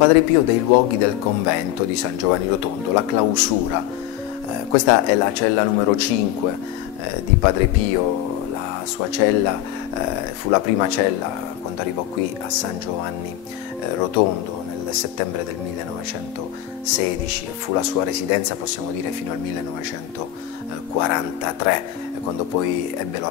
Padre Pio dei luoghi del convento di San Giovanni Rotondo, la clausura. Eh, questa è la cella numero 5 eh, di Padre Pio, la sua cella eh, fu la prima cella quando arrivò qui a San Giovanni eh, Rotondo nel settembre del 1916 e fu la sua residenza possiamo dire fino al 1943 quando poi ebbe la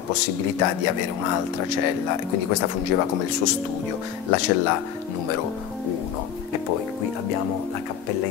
possibilità di avere un'altra cella e quindi questa fungeva come il suo studio, la cella numero 1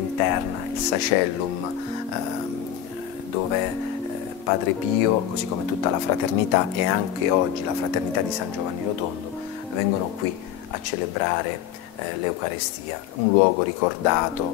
interna, il sacellum ehm, dove eh, Padre Pio, così come tutta la fraternità e anche oggi la fraternità di San Giovanni Rotondo vengono qui a celebrare eh, l'Eucarestia, un luogo ricordato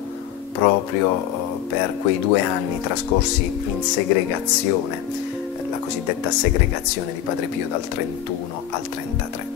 proprio eh, per quei due anni trascorsi in segregazione, eh, la cosiddetta segregazione di Padre Pio dal 31 al 33.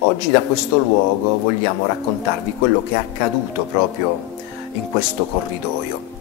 Oggi da questo luogo vogliamo raccontarvi quello che è accaduto proprio in questo corridoio.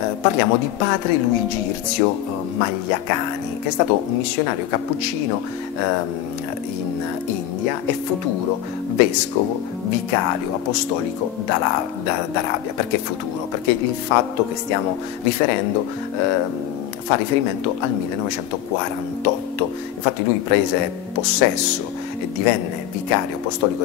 Eh, parliamo di padre Luigi Irzio eh, Magliacani, che è stato un missionario cappuccino ehm, in India e futuro vescovo vicario apostolico d'Arabia. Perché futuro? Perché il fatto che stiamo riferendo eh, fa riferimento al 1948. Infatti lui prese possesso divenne vicario apostolico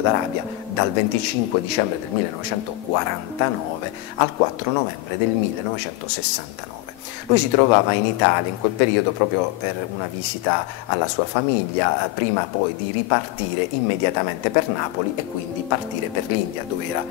d'Arabia dal 25 dicembre del 1949 al 4 novembre del 1969. Lui si trovava in Italia in quel periodo proprio per una visita alla sua famiglia, prima poi di ripartire immediatamente per Napoli e quindi partire per l'India, dove era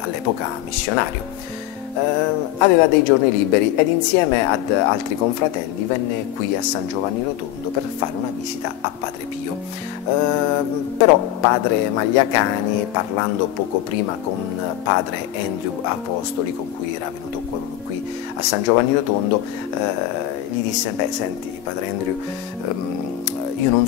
all'epoca missionario eh, aveva dei giorni liberi ed insieme ad altri confratelli venne qui a San Giovanni Rotondo per fare una visita a Padre Pio. Eh, però padre Magliacani, parlando poco prima con padre Andrew Apostoli, con cui era venuto qui a San Giovanni Rotondo, eh, gli disse, beh senti padre Andrew, ehm, io non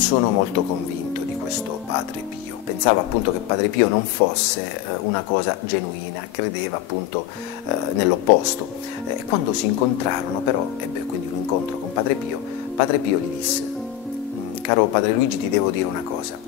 sono molto convinto di questo Padre Pio pensava appunto che Padre Pio non fosse eh, una cosa genuina, credeva appunto eh, nell'opposto. Quando si incontrarono però, ebbe quindi un incontro con Padre Pio, Padre Pio gli disse, mm, caro Padre Luigi ti devo dire una cosa,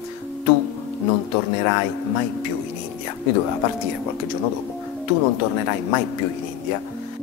non tornerai mai più in India. Lui doveva partire qualche giorno dopo, tu non tornerai mai più in India.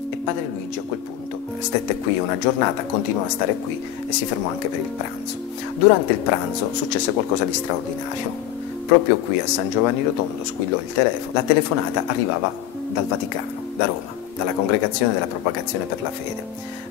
E Padre Luigi a quel punto stette qui una giornata, continuò a stare qui e si fermò anche per il pranzo. Durante il pranzo successe qualcosa di straordinario. Proprio qui a San Giovanni Rotondo squillò il telefono. La telefonata arrivava dal Vaticano, da Roma, dalla Congregazione della Propagazione per la Fede.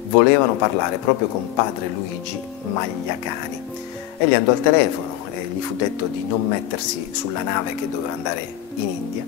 Volevano parlare proprio con padre Luigi Magliacani. Egli andò al telefono gli fu detto di non mettersi sulla nave che doveva andare in India,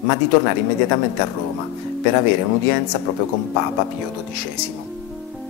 ma di tornare immediatamente a Roma per avere un'udienza proprio con Papa Pio XII.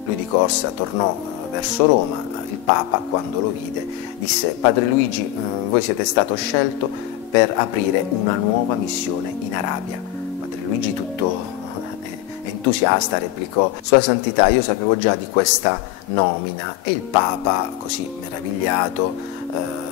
Lui di corsa tornò verso Roma, il Papa quando lo vide disse Padre Luigi eh, voi siete stato scelto per aprire una nuova missione in Arabia. Padre Luigi tutto eh, entusiasta replicò Sua Santità io sapevo già di questa nomina e il Papa così meravigliato eh,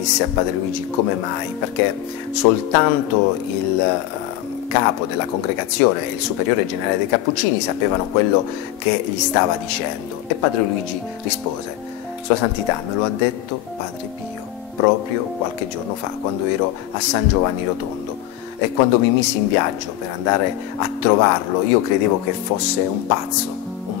disse a Padre Luigi come mai perché soltanto il eh, capo della congregazione e il superiore generale dei Cappuccini sapevano quello che gli stava dicendo. E padre Luigi rispose, Sua Santità me lo ha detto padre Pio, proprio qualche giorno fa, quando ero a San Giovanni Rotondo. E quando mi misi in viaggio per andare a trovarlo, io credevo che fosse un pazzo, un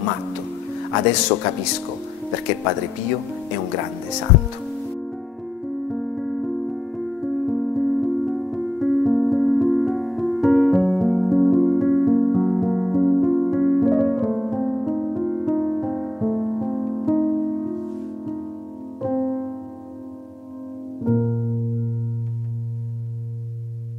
matto. Adesso capisco perché Padre Pio è un grande santo.